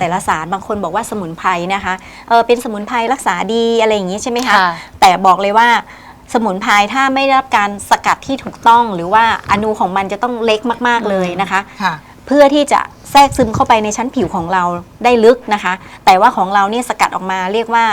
แต่ละสารบางคนบอกว่าสมุนไพรนะคะเออเป็นสมุนไพรรักษาดีอะไรอย่างนี้ใช่ไหมคะค่ะ แต่บอกเลยว่าสมุนไพรถ้าไม่ได้รับการสกัดที่ถูกต้อง หรือว่าอนูของมันจะต้องเล็กมากๆเลยนะคะ ค่ะ เพื่อที่จะแทรกซึมเข้าไปในชั้นผิวของเราได้ลึกนะคะ แต่ว่าของเราเนี่ยสกัดออกมาเรียกว่า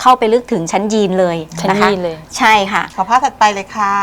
เข้าไปลึกถึงชั้นยีนเลยชั้นนะคะยีนเลย ใช่ค่ะ ขอภาพถัดไปเลยค่ะ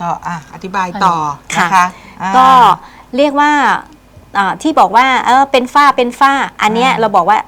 ก็อะอธิบายต่อค่ะนะคะอ่า ก็ เรียกว่าอ่าที่บอกว่าเออเป็นฝ้าเป็นฝ้า อันเนี้ยอ่าเราบอกว่า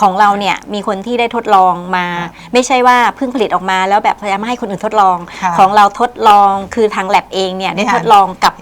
ของเราเนี่ยมีคนที่ได้ทดลองมาครับไม่ใช่ว่าเพิ่งผลิตออกมา แล้วแบบพยายามให้คนอื่นทดลอง ค่ะของเราทดลองคือทางแลบเองเนี่ยได้ค่ะทดลองกับ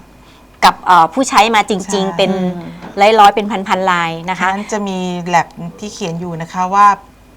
กับเอ่อผู้ใช้มาจริง ใช่ ๆ เป็นอืมร้อยร้อยๆเป็นพันพันๆลายนะคะ นั้นจะมีแลบที่เขียนอยู่นะคะว่า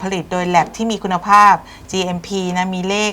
ผลิตโดยแลบที่มีคุณภาพ GMP นะมีเลข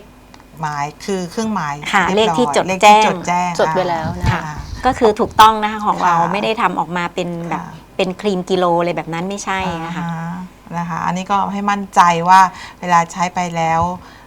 หมายคือเครื่องหมายค่ะรียบร้อยเลขที่จดเลขแจ้ที่งจดแจ้งจดไว้แล้วนะค่ะ ก็คือถูกต้องนะคะของเราค่ะไม่ได้ทำออกมาเป็นแบบค่ะ เป็นครีมกิโลอะไรแบบนั้นไม่ใช่นะคะอ่าฮะนะคะ อันนี้ก็ให้มั่นใจว่าเวลาใช้ไปแล้ว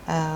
เอ่อ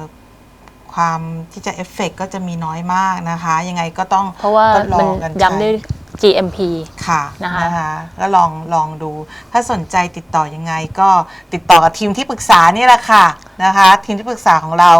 ความที่จะเอฟเฟกก็จะมีน้อยมากนะคะ ยังไงก็ต้องเพราะว่าทดลมัอนงกันย้ำด้วย GMP ค่ะนะคะก็ลองลองดู ถ้าสนใจติดต่อยังไงก็ติดต่อกับทีมที่ปรึกษานี่แหละค่ะนะคะ ทีมที่ปรึกษาของเรา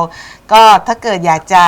ก็ถ้าเกิดอยากจะ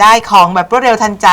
ได้ของแบบรวดเร็วทันใจ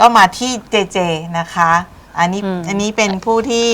ก็มาที่เจเจนะคะ อันนี้อืม อันนี้เป็นผู้ที่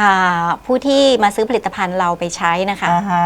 อ่าผู้ที่มาซื้อผลิตภัณฑ์เราไปใช้นะคะ อ่าฮะ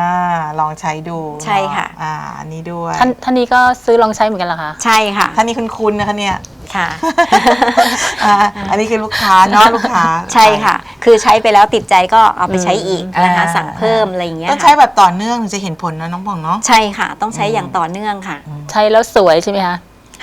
ลองใช้ดูใช่ค่ะ เนออ่าอันนี้ด้วยท่านท่านนี้ก็ซื้อลองใช้เหมือนกันเหรอคะ ใช่ค่ะท่านนี้คุ้นๆนะคะเนี่ยค่ะ อ่าอันนี้คือลูกค้าเนาะลูกค้า ใช่ค่ะ คือใช้ไปแล้วติดใจก็เอาไปใช้อีกอืมนะคะ อ่า สั่งเพิ่มอะไรอย่างเงี้ยต้องค่ะใช้แบบต่อเนื่องถึงจะเห็นผลนะน้องผ่องเนาะ ใช่ค่ะ ต้องใช้อย่างต่อเนื่องค่ะใช้แล้วสวยใช่ไหมคะ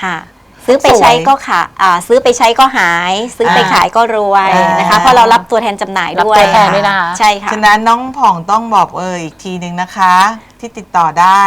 ค่ะ ซื้อไปใช้ก็ค่ะอ่าซื้อไปใช้ก็หาย ซื้อไปอ่าขายก็รวยอ่านนะคะเพราะเรารับตัวแทนจำหน่ายรับด้วยตัวแทนด้วยนะคะ ใช่ค่ะ ฉะนั้นน้องผ่องต้องบอกเอออีกทีหนึ่งนะคะ ที่ติดต่อได้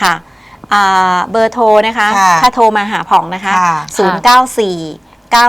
ค่ะอ่าเบอร์โทรนะคะ ค่ะถ้าโทรมาหาผ่องนะคะ ค่ะ094 949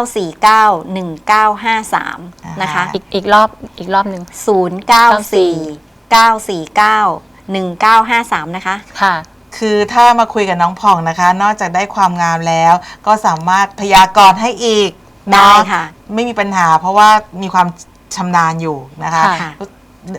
1953 นะคะ อีกอีกรอบอีกรอบหนึ่ง094 949 1953 นะคะ ค่ะ คือถ้ามาคุยกับน้องผ่องนะคะ นอกจากได้ความงามแล้ว ก็สามารถพยากรณ์ให้อีกได้เนาะค่ะไม่มีปัญหา เพราะว่ามีความชำนาญอยู่นะคะ ค่ะ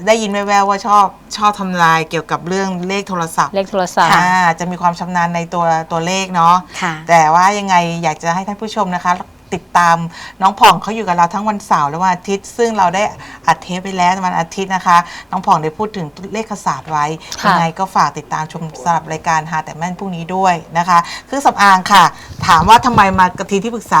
ได้ยินแว่วๆว่าชอบชอบทำลายเกี่ยวกับเรื่องเลขโทรศัพท์เลขโทรศัพท์ อ่าจะมีความชำนาญในตัวตัวเลขเนาะ ค่ะ แต่ว่ายังไงอยากจะให้ท่านผู้ชมนะคะ ติดตามน้องผ่องเขาอยู่กับเราทั้งวันเสาร์และวันอาทิตย์ ซึ่งเราได้อัดเทปไปแล้ววันอาทิตย์นะคะ น้องผ่องได้พูดถึงเลขศาสตร์ไว้ค่ะ ยังไงก็ฝากติดตามชมสำหรับรายการหาแต่แม่นพรุ่งนี้ด้วยนะคะเครื่องสำอางค่ะ ถามว่าทำไมมากระทีที่ปรึกษา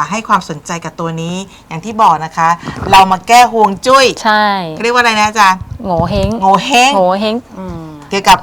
ให้ความสนใจกับตัวนี้อย่างที่บอกนะคะ เรามาแก้ห่วงจุ้ยใช่เรียกว่าอะไรนะอาจารย์โง่เฮงโง่เฮง โง่เฮง อืม เกี่ยวกับ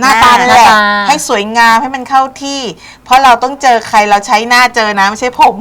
หน้าตาหน้านั่นแหละหน้าตา ให้สวยงามให้มันเข้าที่ เพราะเราต้องเจอใครเราใช้หน้าเจอนะ ไม่ใช่ผม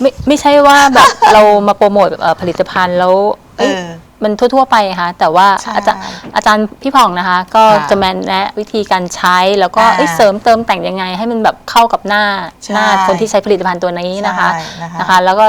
ไม่ไม่ใช่ว่าแบบ เรามาโปรโมทเอ่อผลิตภัณฑ์แล้วเอ้ยเออมันทั่ว ๆ ไปค่ะแต่ว่าใช่อาจารย์อาจารย์พี่ผ่องนะคะ ก็ค่ะจะแมนแนะวิธีการใช้แล้วก็อ่าเอ้ยเสริมเติมแต่งยังไง ให้มันแบบเข้ากับหน้าใช่ หน้าคนที่ใช้ผลิตภัณฑ์ตัวนี้นะคะใช่นะคะ นะคะ แล้วก็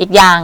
อีกอย่าง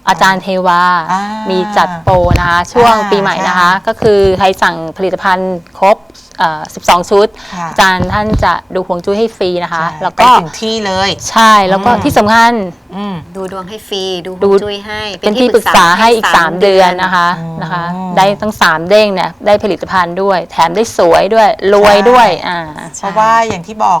อาจารย์เทวา อ่ามีมีจัดโปรนะคะ ช่วงอ่าปีใหม่นะคะใช่ก็คือใครสั่งผลิตภัณฑ์ครบ เอ่อ12 ชุด ค่ะ อาจารย์ท่านจะดูหวงจุ้ยให้ฟรีนะคะใช่แล้วไปก็ถึงที่เลย ใช่แล้วก็อืม ที่สำคัญ อืม ดูดวงให้ฟรี ดูฮดูวงจุ้ยให้ เป็นที่ปรึกษาให้อีก 3 เดือนนะคะอืมนะคะ ได้ทั้ง 3 เด้งเนี่ยได้ผลิตภัณฑ์ด้วย แถมได้สวยด้วยรวยใช่ด้วยอ่า เพราะว่าอย่างที่บอก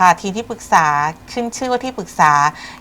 ค่ะทีมที่ปรึกษาขึ้นชื่อว่าที่ปรึกษา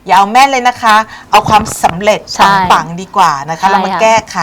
อย่าเอาแม่นเลยนะคะ เอาความสำเร็จใช่ปังๆดีกว่านะคะใช่เรามาค่ะ แก้ไข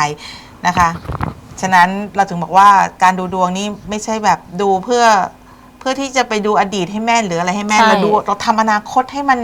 นะคะ ฉะนั้นเราถึงบอกว่าการดูดวงนี่ไม่ใช่แบบดูเพื่อเพื่อที่จะไปดูอดีตให้แม่นหรืออะไรให้แม่นเราดูเราทำอนาคตให้มัน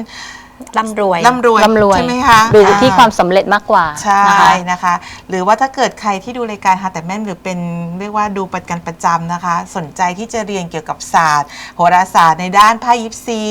ร่ำรวยร่ำรวยร่ำรวยใช่ไหมคะดูอ่ที่ความสำเร็จมากกว่าใช่นะคะ นะคะ หรือว่าถ้าเกิดใครที่ดูรายการหาแต่แม่นหรือเป็นเรียกว่าดูประกันประจำนะคะ สนใจที่จะเรียนเกี่ยวกับศาสตร์ โหราศาสตร์ในด้านไพ่ยิปซี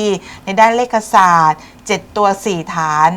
ในด้านเลขศาสตร์ 7 ตัว 4 ฐาน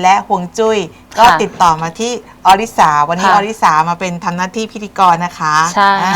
และห่วงจุ้ย ก็ค่ะติดต่อมาที่อริสา วันนี้ค่ะอริสามาเป็นทำหน้าที่พิธีกรนะคะใช่อ่า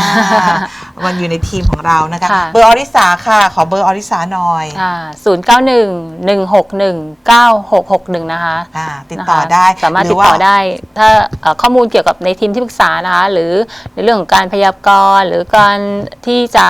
วันอยู่ในทีมของเรานะคะ ค่ะ เบอร์อริสาค่ะ ขอเบอร์อริสาหน่อยอ่า091 161 9661นะคะอ่าติดต่อนะคะได้สามารถหติดว่าต่อได้ ถ้าเอ่อข้อมูลเกี่ยวกับในทีมที่ปรึกษานะคะ หรือในเรื่องของการพยากรณ์ หรือการที่จะ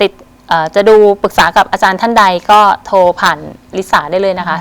ติดเอ่อ จะดูปรึกษากับอาจารย์ท่านใดก็โทรผ่านลิสาได้เลยนะคะ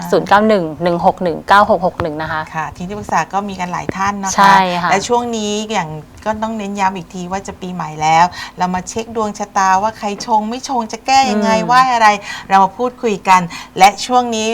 0911619661 นะคะค่ะทีมที่ปรึกษาก็มีกันหลายท่านนะคะใช่ค่ะและช่วงนี้อย่างก็ต้องเน้นย้ำอีกทีว่าจะปีใหม่แล้ว เรามาเช็คดวงชะตาว่าใครชงไม่ชงจะแก้ยังไงไหว่าอะไร เรามาพูดคุยกัน และช่วงนี้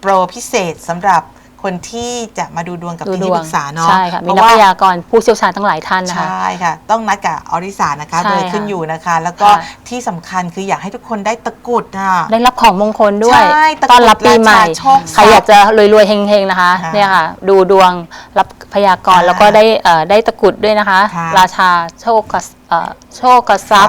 โปรพิเศษสำหรับ คนที่จะมาดูดวงกับดูทีมดที่วปงรึกษาเนาะใช่ค่ะมีเพราะนักว่าพยากรณ์ผู้เชี่ยวชาญทั้งหลายท่านนะคะ ใช่ค่ะ ต้องนัดกับอริสานะคะใช่เบอร์ค่ะขึ้นอยู่นะคะ แล้วก็ค่ะ ที่สำคัญคืออยากให้ทุกคนได้ตะกรุดนะได้รับของมงคลด้วยใช่ตะกรุดต้อนรับปีใหม่ราชาโชคทรัพย์ใครอยากจะรวยๆเฮงๆนะคะค่ะเนี่ยค่ะ ดูดวงรับพยากรณ์ค่ะแล้วก็ได้เอ่อได้ตะกรุดด้วยนะคะ ค่ะ ราชาโชคกับ เอ่อโชคกับทรัพ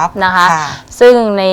ย์นะคะค่ะซึ่งใน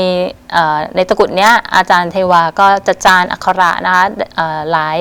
เอ่อในตะกรุดเนี้ยอาจารย์เทวาก็จะจานอักขระนะคะเอ่อหลาย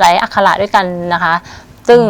หลายอักขระด้วยกันนะคะ ซึ่ง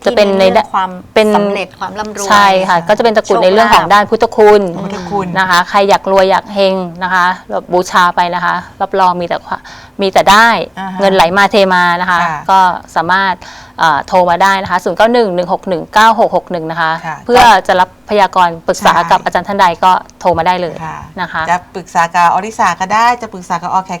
จะเป็นในที่รื่องความเป็น สำเร็จความร่ำรวยใช่ค่ะ ก็จะเป็นตะกรุดในเรื่องของด้านพุทธคุณพุทธคุณ นะคะ ใครอยากรวยอยากเฮงนะคะแบบบูชาไปนะคะ รับรองมีแต่ความมีแต่ได้อ่าฮะเงินไหลมาเทมานะคะ ค่ะ ก็สามารถเอ่อ โทรมาได้นะคะ 0 9 1 1 6 1 9 6 6 1 นะคะ ค่ะเพื่อจะรับพยากรณ์ปรึกษาใช่ กับอาจารย์ท่านใดก็โทรมาได้เลยค่ะ นะคะ จะปรึกษากับอริสาก็ได้จะปรึกษากับออแคค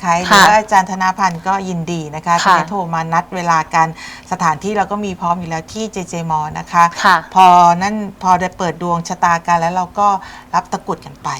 ไคหรือค่ะว่าอาจารย์ธนาพันธ์ก็ยินดีนะคะค่ะ ที่จะโทรมานัดเวลากันสถานที่เราก็มีพร้อมอยู่แล้วที่เจเจมอนะคะ ค่ะ พอนั่นพอได้เปิดดวงชะตากันแล้วเราก็รับตะกรุดกันไป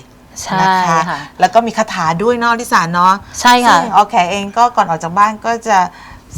ใช่นะคะค่ะ แล้วก็มีคาถาด้วยเนาะอริสาเนาะใช่ค่ะ ซึ่งออแคเองก็ก่อนออกจากบ้านก็จะ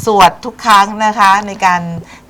สวดทุกครั้งนะคะในการ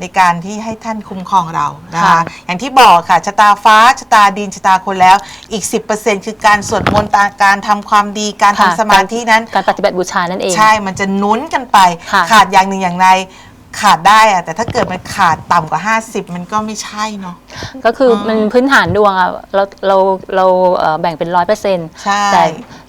ในการที่ให้ท่านคุ้มครองเรานะคะค่ะ อย่างที่บอกค่ะชะตาฟ้าชะตาดินชะตาคนแล้วอีก 10%คือการสวดมนต์ตาการทำความดีการค่ะทำสมาธินั้น การปฏิบัติบูชานั่นเอง ใช่ มันจะหนุนกันไป ค่ะ ขาดอย่างหนึ่งอย่างใดขาดได้อะแต่ถ้าเกิดมันขาดต่ำกว่า 50 มันก็ไม่ใช่เนาะ ก็คืออมันพื้นฐานดวงอะเราเราเราเอ่อแบ่งเป็นร้อยเปอร์เซ็นต์ใช่ แต่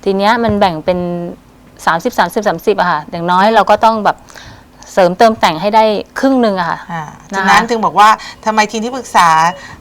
ทีเนี้ยมันแบ่งเป็น 30 30 30อะค่ะอย่างน้อยเราก็ต้องแบบเสริมเติมแต่งให้ได้ครึ่งหนึ่งอะค่ะ อ่านะคะฉะนั้นถึงบอกว่าทำไมทีมที่ปรึกษา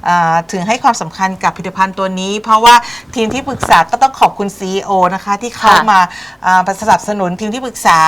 อ่าถึงให้ความสำคัญกับผลิตภัณฑ์ตัวนี้ เพราะว่าทีมที่ปรึกษาก็ต้องขอบคุณ CEO นะคะ ที่เขาค่ะ มาอ่าสนับสนุนทีมที่ปรึกษา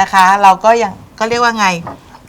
นะคะ เราก็ยังก็เรียกว่าไง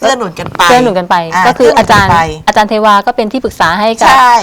เกื้อหนุนกันไปเกื้อหนุนกันไปาก็คือเกื้หนุอานจารย์กันไปอาจารย์เทวาก็เป็นที่ปรึกษาให้กับใช่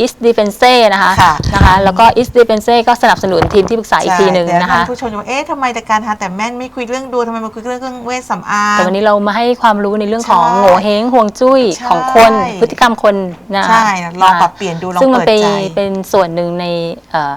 อิสดีเฟนเซ่นะคะค่ะนะคะแล้วก็อิสดีเฟนเซ่ก็สนับสนุนทีมที่ปรึกษาอีกทีหนึ่งใช่แต่นะคะท่านผู้ชมจะว่าเอ๊ะทำไมแต่การทานแต่แม่นไม่คุยเรื่องดวงทำไมมาคุยเรื่องเวชสำอางแต่วันนี้เรามาให้ความรู้ในเรื่องของใช่โง่เฮงห่วงจุ้ยใช่ของคนพฤติกรรมคนนะใช่นะลองปรับเปลี่ยนดูลองซึ่งมันเปิดเป็นใจเป็นส่วนหนึ่งในเอ่อ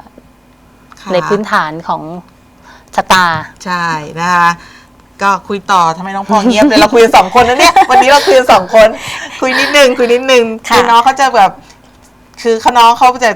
ค่ะในพื้นฐานของชะตา ใช่นะคะ ก็คุยต่อทำไมน้องพอเงียบเลยเราคุยกันสองคนนะเนี่ยวันนี้เราคุยกันสองคน คุยนิดนึงคุยนิดนึงค่ะคือน้องเขาจะแบบ คือเขาน้องเขาจะ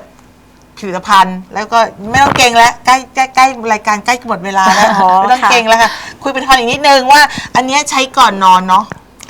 ผลิตภัณฑ์ แล้วก็ไม่ต้องเก่งแล้วใกล้ใกล้ใกล้รายการใกล้หมดเวลาแล้วอ๋อไม่ต้องค่ะ เก่งแล้วค่ะ คุยเป็นทอนอีกนิดนึงว่า อันเนี้ยใช้ก่อนนอนเนาะ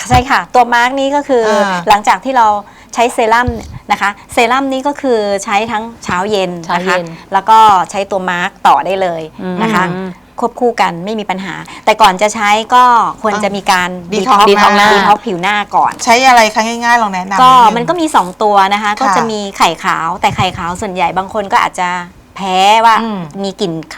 ใช่ค่ะ ตัวมาร์กนี้ก็คืออ่าหลังจากที่เราใช้เซรั่มเนี่ยนะคะเซรั่มนี้ก็คือใช้ทั้งเช้าเย็นเช้านะเย็คะนแล้วก็ใช้ตัวมาร์กต่อได้เลยนะคะ อืม ควบคู่กันไม่มีปัญหา แต่ก่อนจะใช้ก็ควรจะมีการ Detox ดีท็อกหน้า ดีท็อกผิวหน้าก่อน ใช้อะไรคะง่ายๆลองแนะนำก็ดง มันก็มี 2 ตัวนะคะ ก็จะมีไข่ขาวแต่ไข่ขาวส่วนใหญ่บางคนก็อาจจะ แพ้ว่าอืมมีกลิ่นค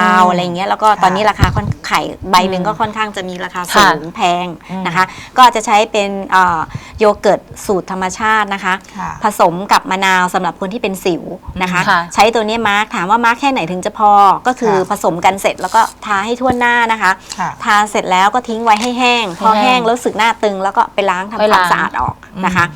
าวอืมอะไรเงี้ยแล้วก็ค่ะตอนนี้ราคาค่อนไข่ใบหนึ่งก็ค่อนข้างจะมีราคาสูงแพงอืม นะคะ ก็จะใช้เป็นเอ่อโยเกิร์ตสูตรธรรมชาตินะคะ ค่ะ ผสมกับมะนาวสำหรับคนที่เป็นสิวนะคะ ค่ะใช้ตัวนี้มาร์กถามว่ามาร์กแค่ไหนถึงจะพอ ก็คือค่ะ ผสมกันเสร็จแล้วก็ทาให้ทั่วหน้านะคะ ค่ะ ทาเสร็จแล้วก็ทิ้งไว้ให้แห้ง พอให้แห้แห้งงแล้วรู้สึกหน้าตึง แล้วก็ไปล้างทำไปความล้างสะอาดออกนะคะ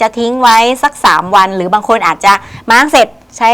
จะทิ้งไว้สัก 3 วัน หรือบางคนอาจจะมาร์กเสร็จใช้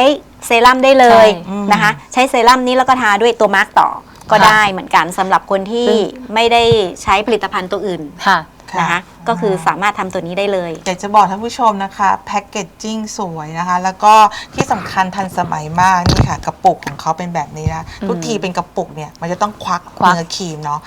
เซรั่มได้เลยใช่นะคะ ใช้เซรั่มนี้แล้วก็ทาด้วยตัวมาร์กต่อก็ค่ะได้เหมือนกันสำหรับคนที่ซึ่งไม่ได้ใช้ผลิตภัณฑ์ตัวอื่นค่ะ นะคะ ก็คือสามารถทำตัวนี้ได้เลย อยากจะบอกท่านผู้ชมนะคะแพ็กเกจจิ้งสวยนะคะ แล้วก็ที่สำคัญทันสมัยมากนี่ค่ะกระปุกของเขาเป็นแบบนี้นะอืมทุกทีเป็นกระปุกเนี่ยมันจะต้องควักควักเนื้อครีมเนาะ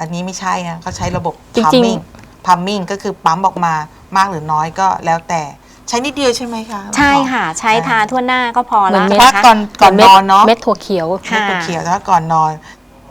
อันนี้ไม่ใช่นะเขาใช้ระบบจริงๆ พัมมิ่งพัมมิ่งก็คือปั๊มออกมามากหรือน้อยก็แล้วแต่ ใช้นิดเดียวใช่ไหมคะใช่ค่ะ ใช้ทาทั่วหน้าก็พอเหมืแล้อวนเม็ด ว่านะคะก่อนก่อนนอนเนาะเม็ดถั่วเขียว ค่ะไม่เขียวแล้วก่อนนอน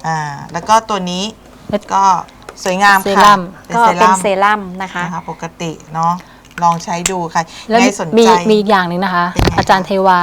อ่าแล้วก็ตัวนี้เม็ดก็สวยงามเซค่ะรั่มก็เป็นเซรั่มนะคะ นะคะปกติเนาะลองใช้ดูค่ะแล้วใครมีสนมีใจ มีอีกอย่างหนึ่งนะคะ เป็นไงอาจารย์เทวา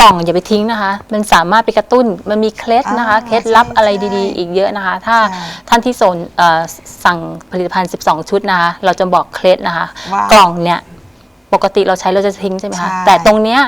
กล่องอย่าไปทิ้งนะคะ มันสามารถไปกระตุ้นมันมีเคล็ดนะคะอ่าเคล็ดลับใช่อะไรใช่ดีๆ อีกเยอะนะคะ ถ้าใช่ท่านที่สนเอ่อสั่งผลิตภัณฑ์ 12 ชุดนะคะ เราจะบอกเคล็ดนะคะ ว่ากล่องเนี่ย ปกติเราใช้เราจะทิ้งใช่ไหมคะใช่ แต่ตรงเนี้ย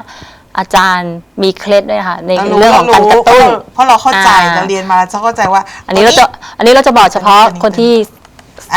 อาจารย์มีเคล็ดด้วยค่ะในเรารู้เรื่องของการกระตุ้น เพราะเราเข้าใจอ่า เราเรียนมาเราจะเข้าใจว่า อันนี้เราจะอันนี้เราจะบอกเฉพาะอันนี้คนที่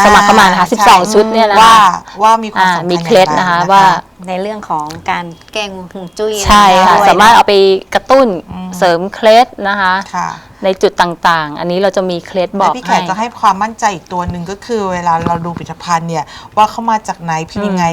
สมัครเข้ามานะคะใช่ 12 ชุดเนี่ยนะว่าคะ ว่ามีความอ่าสำคัญมีเคล็ดอย่างไร นะคะนะคะว่า ในเรื่องของการแก้งูหงจุ้ยใช่ค่ะ ด้วยสามารถเอาไปกระตุ้นอืม เสริมเคล็ดนะคะ ค่ะในจุดต่างๆ อันนี้เราจะมีเคล็ดบแล้อวกพี่แขให้กก็ให้ความมั่นใจอีกตัวหนึ่งก็คือ เวลาเราดูผลิตภัณฑ์เนี่ยว่าเขามาจากไหนพิมพ์ยังไง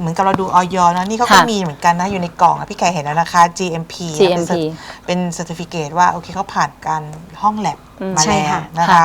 เหมือนกับเราดูออยนะนี่เขาก็ค่ะมีเหมือนกันนะอยู่ในกล่องนะพี่แขกเห็นแล้วนะคะ GMP นะเป็น GMP เป็นเซอร์ติฟิเคตว่าโอเคเขาผ่านการห้องแลบอืม มาใช่แล้วค่ะ นะคะ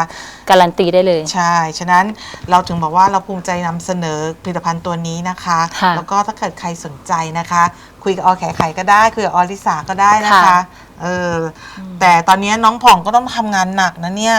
การันตีได้เลย ใช่ ฉะนั้นเราถึงบอกว่าเราภูมิใจนำเสนอผลิตภัณฑ์ตัวนี้นะคะ ค่ะ แล้วก็ถ้าเกิดใครสนใจนะคะ คุยกับออแขไขก็ได้ คุยกับออลิสาก็ได้นะคะค่ะเอออ แต่ตอนนี้น้องผ่องก็ต้องทำงานหนักนะเนี่ย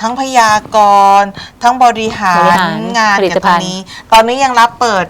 ทั้งพยากรณ์ทั้งบริหาบริรหารงานผลิเกี่ยวตภักับณฑ์นี้ ตอนนี้ยังรับเปิด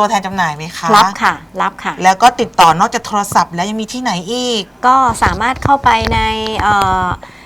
ตัวแทนจำหน่ายไหมคะรับค่ะ รับค่ะ แล้วก็ติดต่อนอกจากโทรศัพท์ แล้วยังมีที่ไหนอีก ก็สามารถเข้าไปใน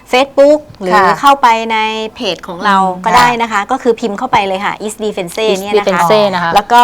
เฟซบุ๊กหรือค่ะเข้าไปในเพจของเราอืมก็ได้นะคะ ก็คือพิมพ์เข้าไปเลยค่ะ East Defense East เนี่ยนะคะ Defense นะคะแล้วก็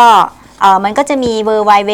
เอ่อมันก็จะมี w w w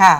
ค่ะ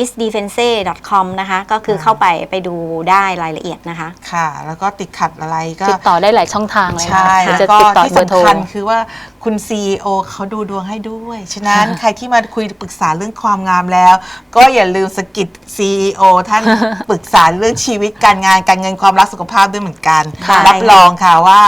eastdefense.com นะคะ ก็คือเข้าไปไปดูได้รายละเอียดนะคะ ค่ะ แล้วก็ติดขัดอะไรก็ ติดต่อได้หลายช่องทางเลยนะใช่คะแล้วจะก็ติดต่อที่เบอร์โทร สำคัญคือว่าคุณ CEO เขาดูดวงให้ด้วย ฉะนั้นค่ะใครที่มาคุยปรึกษาเรื่องความงามแล้ว ก็อย่าลืมสะกิด CEO ท่าน ปรึกษาเรื่องชีวิตการงานการเงินความรักสุขภาพด้วยเหมือนกัน ค่ะ รับรองค่ะว่า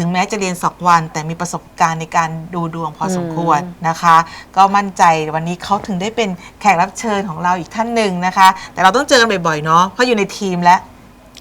ถึงแม้จะเรียนสองวัน แต่มีประสบการณ์ในการดูดวงพอสมควรนะคะ ก็มั่นใจวันนี้เขาถึงได้เป็นแขกรับเชิญของเราอีกท่านหนึ่งนะคะ แต่เราต้องเจอกันบ่อยๆเนาะเพราะอยู่ในทีมแล้ว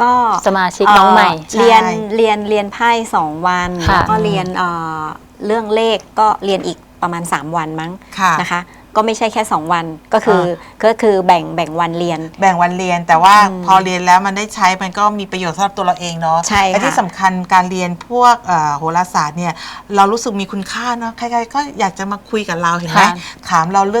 ก็สมาชิกน้องใหม่เเรียนใช่เรียนเรียนไพ่สองวันค่ะแล้วก็เรียนเอ่อเรื่องเลขก็เรียนอีกประมาณ 3 วันมั้งค่ะนะคะ ก็ไม่ใช่แค่ 2 วัน ก็คือก็คือแบ่งแบ่งวันเรียน แบ่งวันเรียนแต่ว่าอืมพอเรียนแล้วมันได้ใช้มันก็มีประโยชน์สำหรับตัวเราเองเนาะใช่ค่ะและที่สำคัญการเรียนพวกเอ่อโหราศาสตร์เนี่ยเรารู้สึกมีคุณค่าเนาะใครๆก็อยากจะมาคุยกับเราเห็นไหมค่ะถามเราเรื่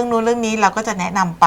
องนู้นเรื่องนี้เราก็จะแนะนำไป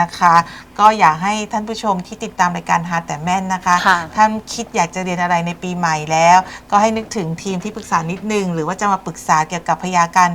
นะคะ ก็อยากให้ท่านผู้ชมที่ติดตามรายการหาแต่แม่นนะคะค่ะท่านคิดอยากจะเรียนอะไรในปีใหม่แล้ว ก็ให้นึกถึงทีมที่ปรึกษานิดนึง หรือว่าจะมาปรึกษาเกี่ยวกับพยาการ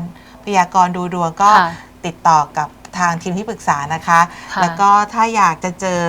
พยากรณ์ดูดวงก็ค่ะ ติดต่อกับทางทีมที่ปรึกษานะคะ ค่ะแล้วก็ถ้าอยากจะเจอ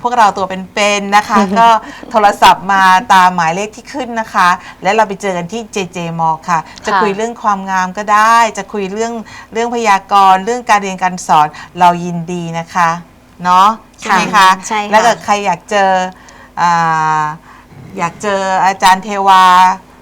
พวกเราตัวเป็นๆนะคะ ก็โทรศัพท์มาตามหมายเลขที่ขึ้นนะคะ และเราไปเจอกันที่ JJ m a l l ค่ะ จะคุยเรื่องความงามก็ได้ จะคุยเรื่องเรื่องพยากรณ์เรื่องการเรียนการสอนเรายินดีนะคะเนาะใช่ไหมคะค่ะใช่ค่ะ แล้วก็ใครอยากเจออ่าอยากเจออาจารย์เทวา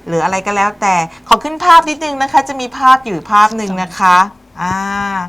หรืออะไรก็แล้วแต่ขอขึ้นภาพนิดนึงนะคะ จะมีภาพอยู่ภาพหนึ่งนะคะ อ่า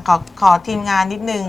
ขอขอทีมงานนิดนึง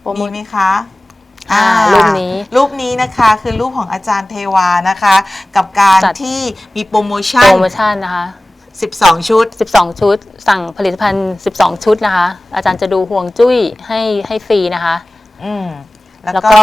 โปรโมมีท ไหมคะอ่ารูปนี้รูปนี้นะคะคือรูปของอาจารย์เทวานะคะ กับการจัด ที่มีโปรโมชั่โปนรโมชั่นนะคะ 12 ชุด 12 ชุด สั่งผลิตภัณฑ์ 12 ชุดนะคะ อาจารย์จะดูห่วงจุ้ยให้ให้ฟรีนะคะ อืม แล้วก็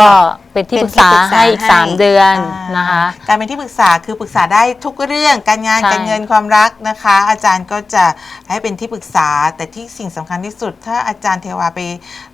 เป็นที่ปรึกษาให้อีก3เดือนอ่านะคะ การเป็นที่ปรึกษาคือปรึกษาได้ทุกเรื่องการงานใช่การเงินความรักนะคะ อาจารย์ก็จะให้เป็นที่ปรึกษา แต่ที่สิ่งสำคัญที่สุด ถ้าอาจารย์เทวาไป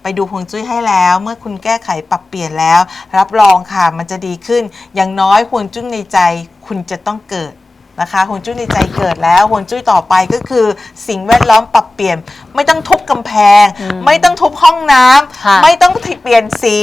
ไปดูฮวงจุ้ยให้แล้ว เมื่อคุณแก้ไขปรับเปลี่ยนแล้ว รับรองค่ะมันจะดีขึ้น อย่างน้อยฮวงจุ้ยในใจคุณจะต้องเกิดนะคะฮวงจุ้ยในใจเกิดแล้วฮวงจุ้ยต่อไปก็คือ สิ่งแวดล้อมปรับเปลี่ยน ไม่ต้องทุบกำแพงอืมไม่ต้องทุบห้องน้ำค่ะไม่ต้องเปลี่ยนสี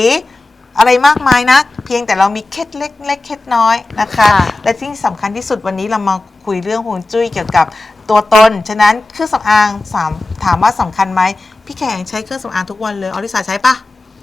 อะไรมากมายนะเพียงแต่เรามีเคล็ดเล็กเล็กเคล็ดน้อยนะคะ ค่ะและที่สำคัญที่สุดวันนี้เรามาคุยเรื่องฮวงจุ้ยเกี่ยวกับตัวตน ฉะนั้นเครื่องสำอางสามถามว่าสำคัญไหมพี่แขกใช้เครื่องสำอางทุกวันเลยอลิสาใช้ปะ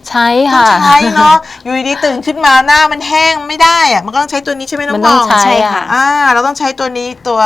ใช้ต้องค่ะ ใช้เนาะอยู่ดีๆตื่นขึ้นมาหน้ามันแห้งไม่ได้อะมันก็ต้องใช้ตัวนี้ใช่ไหมน้องมันบต้ององใช้ใช่ค่ะ อ่าเราต้องใช้ตัวนี้ตัว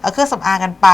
เอ่อเครื่องสำอางกันไป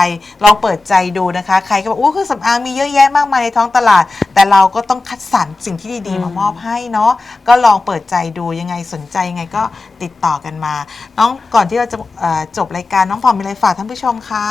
ลองเปิดใจดูนะคะ ใครก็บอกอู้เครื่องสำอางมีเยอะแยะมากมายในท้องตลาด แต่เราก็ต้องคัดสรรสิ่งที่ดีๆมามอบให้เนาะก็ลองเปิดใจดูยังไงสนใจยังไงก็ติดต่อกันมา น้องก่อนที่เราจะเอ่อจบรายการน้องพอมมีอะไรฝากท่านผู้ชมคะ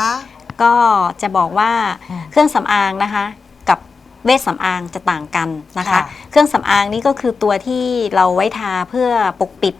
ก็จะบอกว่าอืม เครื่องสำอางนะคะกับ เวชสำอางจะต่างกันนะคะ ค่ะ เครื่องสำอางนี่ก็คือตัวที่เราไว้ทาเพื่อปกปิด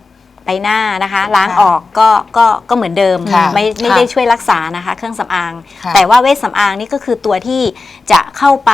ใบหน้านะคะ ล้างค่ะออกก็ก็ก็เหมือนเดิมค่ะไม่ไม่ค่ะได้ช่วยรักษานะคะ เครื่องสำอาง ค่ะ แต่ว่าเวชสำอางนี่ก็คือตัวที่จะเข้าไป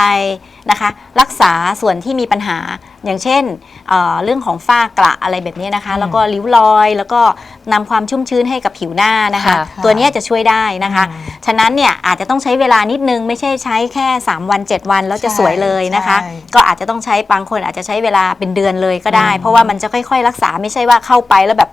นะคะ รักษาส่วนที่มีปัญหา อย่างเช่นเอ่อเรื่องของฝ้ากระอะไรแบบนี้นะคะอืมแล้วก็ริ้วรอย แล้วก็นำความชุ่มชื้นให้กับผิวหน้านะคะค่ะตัวเนี้ยจะช่วยได้นะคะอืมฉะนั้นเนี่ยอาจจะต้องใช้เวลานิดนึงไม่ใช่ใช้แค่ 3 วัน 7 วันแล้วจะใช่สวยเลยนะคะใช่ก็อาจจะต้องใช้บางคนอาจจะใช้เวลาเป็นเดือนเลยก็ได้อืมเพราะว่ามันจะค่อยๆ รักษาไม่ใช่ว่าเข้าไปแล้วแบบ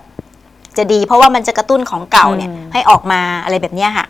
จะดี เพราะว่ามันจะกระตุ้นของเก่าเนี่ยอืมให้ออกมาอะไรแบบเนี้ยค่ะ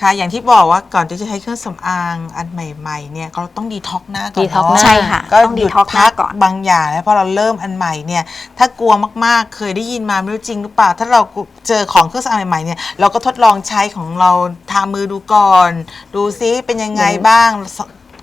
ค่ะ อย่างที่บอกว่าก่อนที่จะใช้เครื่องสำอางอันใหม่ๆเนี่ยเราต้องดีท็อกหน้าก่อน detox เนาะหน้าใช่ค่ะก็ต้องหยุด detox หน้าพักก่อน บางอย่างแล้วพอเราเริ่มอันใหม่เนี่ยถ้ากลัวมากๆ เคยได้ยินมาไม่รู้จริงหรือเปล่า ถ้าเราเจอของเครื่องสำอางใหม่ๆเนี่ยเราก็ทดลองใช้ของเราทามือดูก่อน ดูซิเป็นยังไงบ้าง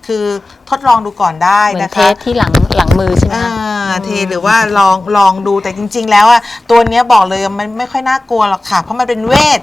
คือทดลองดูก่อนได้เหมือนนะเทคะ สที่หลังหลังมือใช่ไหมอ่าคะเทหรือว่าลองลองดูแต่จริง ๆ แล้วอะตัวเนี้ยบอกเลยมันไม่ค่อยน่ากลัวหรอกค่ะ เพราะมันเป็นเวท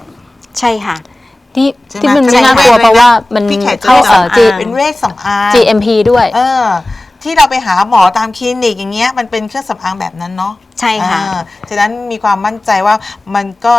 ใช่ค่ะ ที่ใช่ไหมที่มันใช่ไม่น่ากลัวใช่เพราะว่ามันพี่แขกจะเข้าเอ่อสำอาง G เป็นเวทสำอาง GMP ด้วย เออ ที่เราไปหาหมอตามคลินิกอย่างเงี้ยมันเป็นเครื่องสำอางแบบนั้นเนาะใช่ค่ะ อ่าฉะนั้นมีความมั่นใจว่ามันก็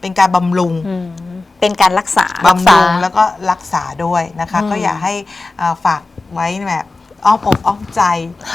เป็นการบำรุง อืม เป็นการรักษารักบำษารุงแล้วก็รักษาด้วยนะคะ อืม ก็อยากให้อ่าฝากไว้แบบ อ้อมอกอ้อมใจ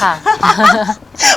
ค่ะ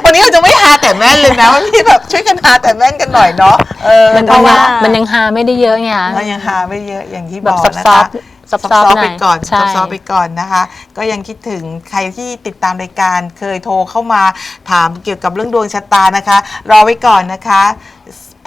วันนี้เราจะไม่หาแต่แม่นเลยนะวันนี้แบบช่วยกันหาแต่แม่นกันหน่อยเนาะเออมันเพมันราะยัว่างมันยังหาไม่ได้เยอะไงคะเรายังหาไม่เยอะอย่างที่แบบบอกซอฟนะซอคะฟซอฟซซอฟอฟหๆน่ไปอยก่อนใช่ซอฟๆไปก่อนนะคะ ก็ยังคิดถึงใครที่ติดตามรายการเคยโทรเข้ามาถามเกี่ยวกับเรื่องดวงชะตานะคะ รอไว้ก่อนนะคะ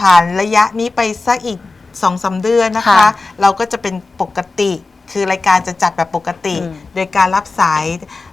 ผ่านระยะนี้ไปสักอีกสองสาเดือนนะคะ ค่ะ เราก็จะเป็นปกติ คือรายการจะจัดแบบปกติอืมโดยการรับสาย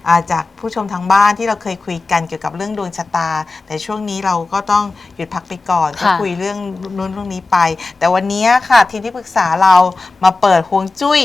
อ่าจากผู้ชมทางบ้านที่เราเคยคุยกันเกี่ยวกับเรื่องดวงชะตา แต่ช่วงนี้เราก็ต้องหยุดพักไปก่อนก็ค่ะคุยเรื่องนู้นเรื่องนี้ไป แต่วันนี้ค่ะทีมที่ปรึกษาเรามาเปิดฮวงจุ้ย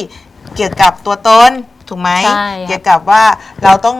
เกี่ยวกับตัวตนถูกไหมใช่ค่ะเกี่ยวกับว่าเราต้อง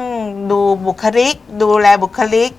ดูบุคลิก ดูแลบุคลิก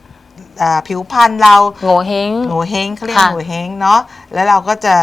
อ่าผิวพรรณเราโง่เฮงหนูเฮงเขาเรียกค่ะหนูเฮงเนาะแล้วเราก็จะ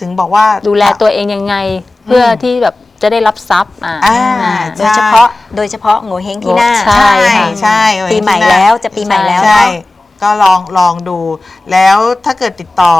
ถึงบอกว่าดูแลตัวเองยังไง เพื่อที่แบบ จะได้รับทรัพย์อ่าอ่าอ่าโดยเฉพาะโดยเฉพาะโงเฮงที่หน้าใช่ใช่ค่ะ ใช่ปีใหม่แล้วจะปีใหม่แล้วใช่ เนาะ ก็ลองลองดู แล้วถ้าเกิดติดต่อ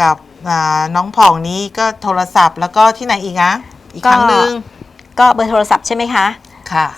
กับอ่าน้องผ่องนี้ก็โทรศัพท์แล้วก็ที่ไหนอีกนะอีกครั้งหนึ่งก็เบอร์โทรศัพท์ใช่ไหมคะ ค่ะ 094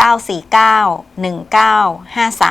949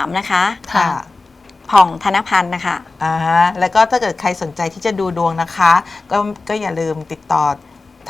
1953 นะคะ ค่ะ ผ่องธนพันธ์นะคะ อ่าฮะแล้วก็ถ้าเกิดใครสนใจที่จะดูดวงนะคะ ก็ก็อย่าลืมติดต่อ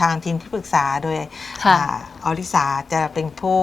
ทางทีมที่ปรึกษาโดยค่ะอาออริสาจะเป็นผู้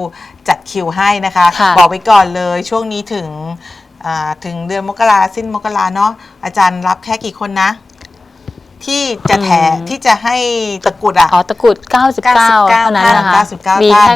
จัดคิวให้นะคะ ค่ะ บอกไปก่อนเลยช่วงนี้ถึงอ่าถึงเดือนมกราสิ้นมกราเนาะอาจารย์รับแค่กี่คนนะ ที่จะแถอืมที่จะให้ตะกรุดอะ อ๋อตะกรุด 99 เท่านั้นนะคะ 99มีท่านแค่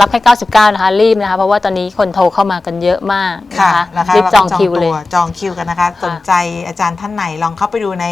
รับแค่ 99 นะคะ รีบนะคะ เพราะว่าตอนนี้คนโทรเข้ามากันเยอะมากนะค่ะคะนะคะรีบจองราก็คิวเลย จองคิวกันนะคะ สนใจอาจารย์ท่านไหนลองเข้าไปดูใน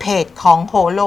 เพจของโหโล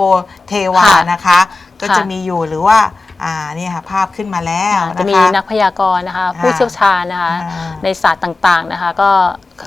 เทวาค่ะนะคะ ก็ค่ะจะมีอยู่หรือว่าอ่าเนี่ยค่ะภาพขึ้นมาแล้วอ่านะคะจะมีนักพยากรณ์นะคะค่ะผู้เชี่ยวชาญนะคะอ่าในศาสตร์ต่างๆนะคะ ก็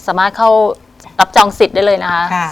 สามารถเข้ารับจองสิทธิ์ได้เลยนะคะค่ะ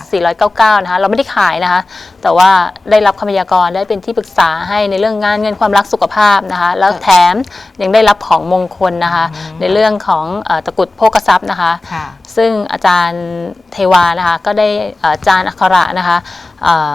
499 นะคะ เราไม่ได้ขายนะคะ แต่ว่าได้รับคำพยากรณ์ได้เป็นที่ปรึกษาให้ในเรื่องงานเงินความรักสุขภาพนะคะ แล้วแถมยังได้รับของมงคลนะคะอืมในเรื่องของเอ่อตะกรุดโภคทรัพย์นะคะค่ะซึ่งอาจารย์เทวานะคะ ก็ได้เอ่ออาจารย์อัคระนะคะเอ่อ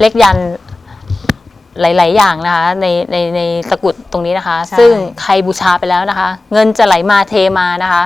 เลขยันต์ หลาย ๆ อย่างนะคะในในในตะกรุดตรงนี้นะคะ ใช่ ซึ่งใครบูชาไปแล้วนะคะ เงินจะไหลมาเทมานะคะ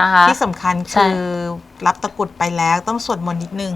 นะคะ ที่สำคัญใช่ คือรับตะกรุดไปแล้วต้องสวดมนต์นิดนึง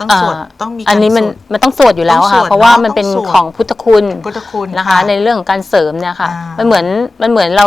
ต้องสวดเอ่อต้องมีการอันนี้มันสวด มันต้องสวดอยู่แล้วต้องสค่ะวดเพราะว่าเนอะมันเป็นต้องสวด ของพุทธคุณพุทธคุณ นะคะ ในเรื่องของการเสริมเนี่ยค่ะ อ่ามั มันเหมือนมันเหมือนเรา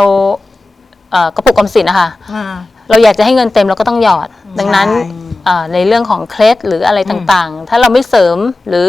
เอ่อกระปุกออมสินนะคะ อ่า เราอยากจะให้เงินเต็มเราก็ต้องหยอด ดังนั้นใช่ เอ่อในเรื่องของเคล็ดหรืออะไรอืมต่างๆ ถ้าเราไม่เสริมหรือ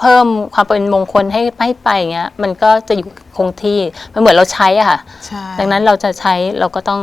เพิ่มความเป็นมงคลให้ให้ไปอย่างเงี้ยมันก็จะอยู่คงที่มันเหมือนเราใช้อะค่ะ ใช่ดังนั้นเราจะใช้เราก็ต้อง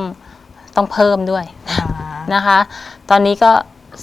ต้องเพิ่มด้วยอ่านะคะ ตอนนี้ก็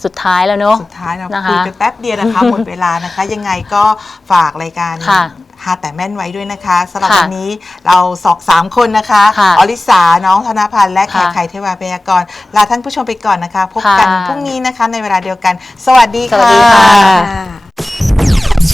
สุดท้ายแล้วเนาะ สุดท้ายเรานะคะคุยกันแป๊บเดียวนะคะ หมดเวลานะคะ ยังไงก็ฝากรายการค่ะหาแต่แม่นไว้ด้วยนะคะสำหรับค่ะวันนี้เราสอกสามคนนะคะค่ะอลิสาน้องธนพันธ์และแขกค่ะไข่เทวาพยากรณ์ลาท่านผู้ชมไปก่อนนะคะ พบกันค่ะพรุ่งนี้นะคะในเวลาเดียวกัน สวัสดี สวัสดีค่ะ ค่ะ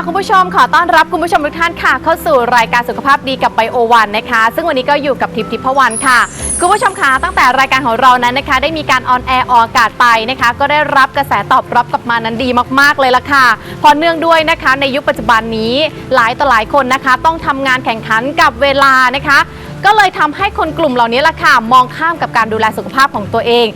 ค่ะคุณผู้ชมขอต้อนรับคุณผู้ชมทุกท่านค่ะ เข้าสู่รายการสุขภาพดีกับไบโอวันนะคะ ซึ่งวันนี้ก็อยู่กับทิพย์ทิพวันค่ะคุณผู้ชมคะตั้งแต่รายการของเรานั้นนะคะ ได้มีการออนแอร์ออกอากาศไปนะคะ ก็ได้รับกระแสตอบรับกลับมานั้นดีมาก ๆ เลยละค่ะพอเนื่องด้วยนะคะ ในยุคปัจจุบันนี้หลายต่อหลายคนนะคะ ต้องทำงานแข่งขันกับเวลานะคะ ก็เลยทำให้คนกลุ่มเหล่านี้ล่ะค่ะมองข้ามกับการดูแลสุขภาพของตัวเอง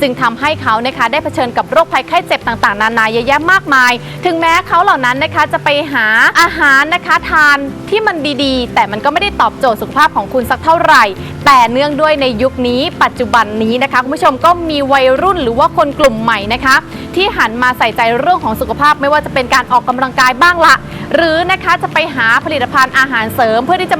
จึงทำให้เขานะคะได้เผชิญกับโรคภัยไข้เจ็บต่างๆ นานาเยอะแยะมากมาย ถึงแม้เขาเหล่านั้นนะคะจะไปหาอาหารนะคะทานที่มันดีๆ แต่มันก็ไม่ได้ตอบโจทย์สุขภาพของคุณสักเท่าไหร่ แต่เนื่องด้วยในยุคนี้ปัจจุบันนี้นะคะคุณผู้ชมก็มีวัยรุ่นหรือว่าคนกลุ่มใหม่นะคะที่หันมาใส่ใจเรื่องของสุขภาพไม่ว่าจะเป็นการออกกำลังกายบ้างละ หรือนะคะจะไปหาผลิตภัณฑ์อาหารเสริม เพื่อที่จะ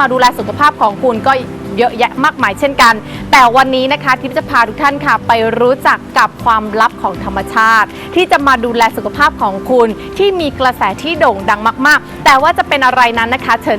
มาดูแลสุขภาพของคุณก็เยอะแยะมากมายเช่นกัน แต่วันนี้นะคะทิพย์จะพาทุกท่านค่ะ ไปรู้จักกับความลับของธรรมชาติ ที่จะมาดูแลสุขภาพของคุณ ที่มีกระแสที่โด่งดังมาก ๆ แต่ว่าจะเป็นอะไรนั้นนะคะเชิญ